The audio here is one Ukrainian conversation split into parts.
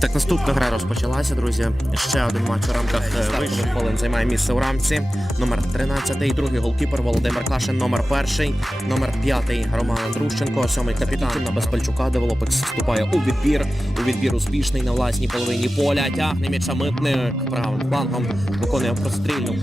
так, наступна гра розпочалася, друзі. Ще один матч у рамках е, вищих хвилин займає місце у рамці. Номер 13, другий голкіпер Володимир Кашин, номер перший, номер п'ятий Роман Андрущенко, сьомий капітан на Безпальчука. Девелопекс вступає у відбір. У відбір успішний на власній половині поля. Тягне м'яча митник правим флангом. Виконує прострільну.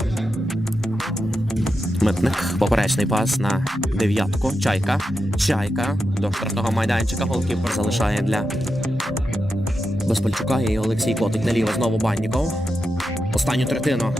Митник, поперечний пас на дев'ятку. Чайка. Чайка до штрафного майданчика. Голкіпер залишає для Безпальчука і Олексій Котик наліво знову Банніков. Останню третину.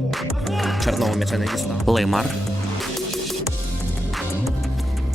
Черного м'яча не дістав. Лимар.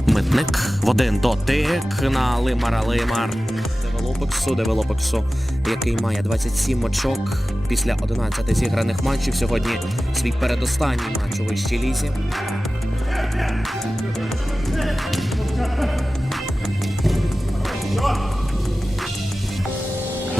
Митник. В один дотик на Лимара. Лимар. Девелопексу, Девелопексу, який має 27 очок після 11 зіграних матчів. Сьогодні свій передостанній матч у вищій лізі.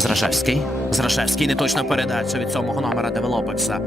Зрашевський. Зрашевський неточна передача від сьомого номера Девелопекса.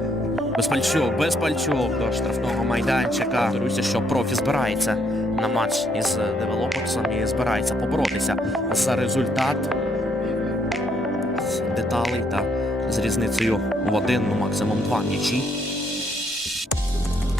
Безпальчук, безпальчук до штрафного майданчика. Даруйся, що профі збирається на матч із Девелопексом і збирається поборотися за результат з деталей та з різницею в один, ну максимум два м'ячі.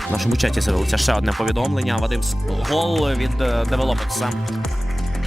В нашому чаті з'явилося ще одне повідомлення. Вадим гол від е, Девелопекса.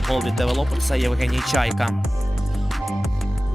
Гол від Девелопекса Євгеній Чайка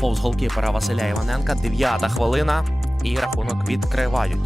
повз голкіпера Василя Іваненка. Дев'ята хвилина. І рахунок відкривають.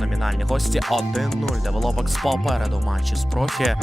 Номінальні гості 1-0. Девелопекс попереду в матчі з профі.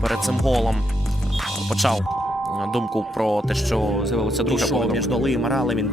Перед цим голом почав думку про те, що з'явилося друге повідомлення. між Лимара, але він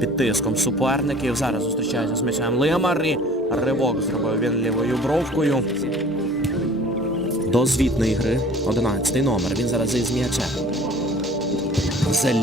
під тиском суперників. Зараз зустрічається з м'ячем Лимар і ривок зробив він лівою бровкою. До звітної гри 11 номер. Він зараз із м'ячем. Це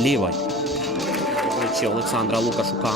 лівий Олександра Лукашука.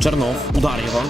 Чернов. Удар його.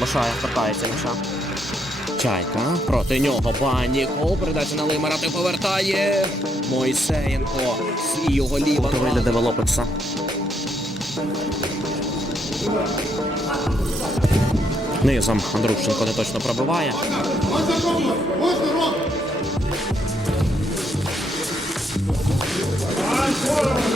Машая торкається м'яча. Чайка. Проти нього Баніков. Передача на Лимара. Ти повертає. Мойсеєнко. І його ліва. Вийде девелопекса. Низом Андрущенко не точно пробиває.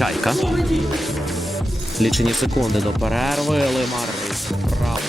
Чайка. Лічені секунди до перерви. Лимар право.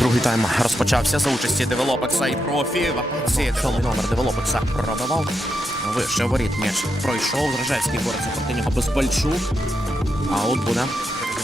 Другий тайм розпочався за участі девелопекса і профі. Атаці номер девелопекса пробивав. Вище воріт м'яч пройшов. Зражевський бореться проти нього Безпальчук. А от буде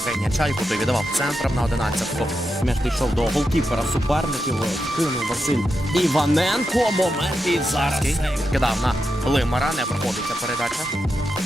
Євгенія Чайку, той віддавав центром на 11-ку. М'яч дійшов до голкіпера суперників. Кинув Василь Іваненко. Момент і зараз кидав на Лимара. Не проходиться передача.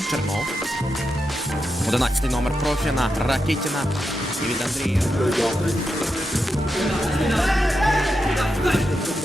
Чернов. 11 номер профі на Ракітіна. І від Андрія.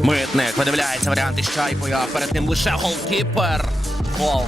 Митник видивляється варіанти з Чайкою, а перед ним лише голкіпер. Гол.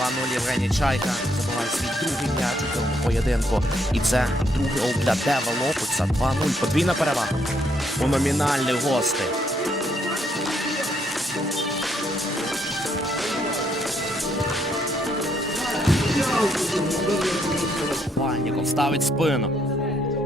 2-0 Євгеній Чайка забиває свій другий м'яч у цьому поєдинку. І це другий гол для Девелопекса. 2-0. Подвійна перевага у номінальних гостей. Банніков ставить спину.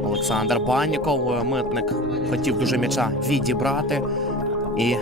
Олександр Банніков, е, митник, хотів дуже м'яча відібрати. І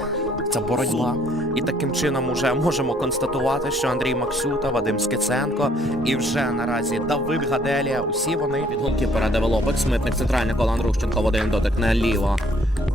ця боротьба. І таким чином уже можемо констатувати, що Андрій Максюта, Вадим Скиценко і вже наразі Давид Гаделія. Усі вони від голкіпера Девелопекс. Митник центральний коло Андрущенко в один дотик наліво.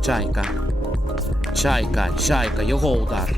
Чайка. Чайка, чайка, його удар.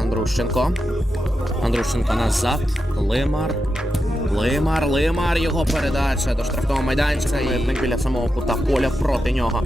Андрущенко. Андрущенко назад. Лимар. Лимар, Лимар, його передача до штрафного майданчика. Митник біля самого кута поля проти нього.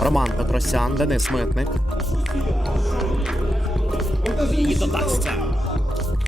Роман Петросян, Денис Митник. І додасться.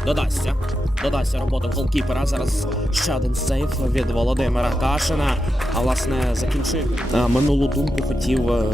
Додасться. Додасться роботу голкіпера. Зараз ще один сейф від Володимира Кашина. А власне закінчив е, минулу думку. Хотів е,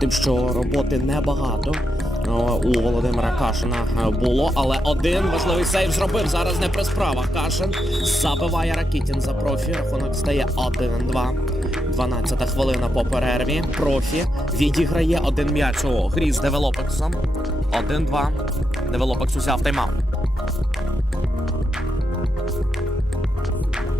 тим, що роботи небагато. Е, У Володимира Кашина е, було, але один важливий сейв зробив. Зараз не при справах. Кашин забиває Ракітін за профі. Рахунок стає 1-2. 12 хвилина по перерві. Профі відіграє один м'яч у грі з Девелопексом. 1-2. Девелопекс узяв тайм-аут.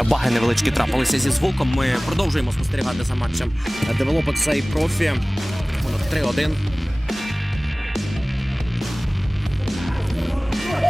Баги невеличкі трапилися зі звуком. Ми продовжуємо спостерігати за матчем Девелопекса і профі. Воно 3-1.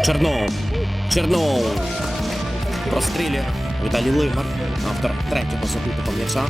Чернов. Чернов. Прострілює. Віталій Лимар. Автор третього забитого м'яча.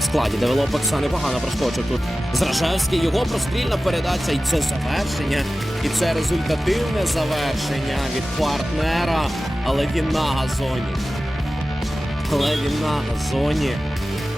В складі Девелопекса непогано проскочив тут Зражевський. Його прострільна передача. І це завершення. І це результативне завершення від партнера. Але він на газоні. Але він на газоні.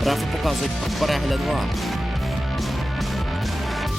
Рефи показують перегляд 2.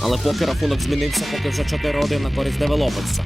Але поки рахунок змінився, поки вже 4-1 на користь Девелопекса.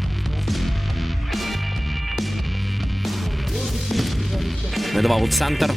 Медвав у центр.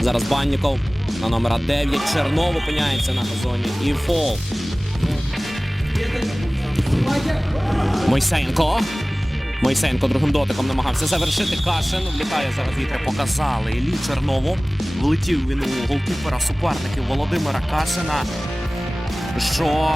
Зараз Банніков на номера 9. Чернов опиняється на газоні. І фол. Мойсенко. Мойсенко другим дотиком намагався завершити. Кашин влітає зараз вітри. Показали Іллі Чернову. Влетів він у голкіпера суперників Володимира Кашина. Що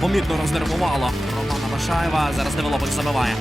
помітно рознервувало Романа Башаєва. Зараз девелопер забиває.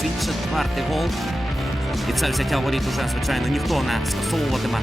Свій четвертий гол. І це взяття воріт уже, звичайно, ніхто не скасовуватиме.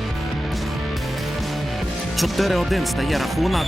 4-1 стає рахунок.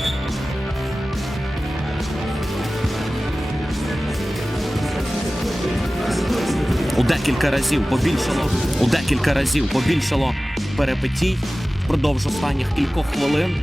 Декілька разів побільшало. У декілька разів побільшало перепитій впродовж останніх кількох хвилин.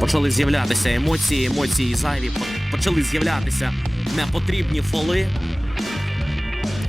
Почали з'являтися емоції, емоції зайві. Почали з'являтися непотрібні фоли.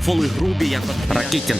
Фоли грубі, як от Ракітін.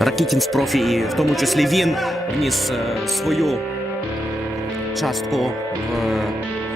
Ракітін з профі, і в тому числі він вніс е, свою частку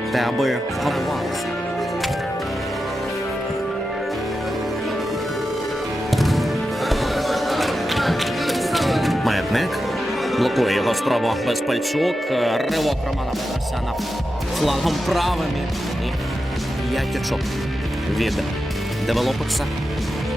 в те, аби вгамувалося. Маятник. Блокує його спробу Безпальчук. Е, Ривок Романа Петросяна флангом правим і, і ятячок від девелоперса.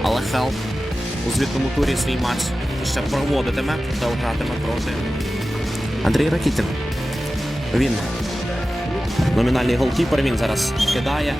Але Хелп у звітному турі свій матч ще проводитиме та гратиме проти Андрій Ракітін. Він номінальний голкіпер, він зараз кидає.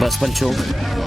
Безпальчук.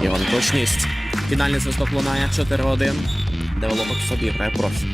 Іван точність. Фінальний свисток лунає 4-1. Девелопер собі грає профі.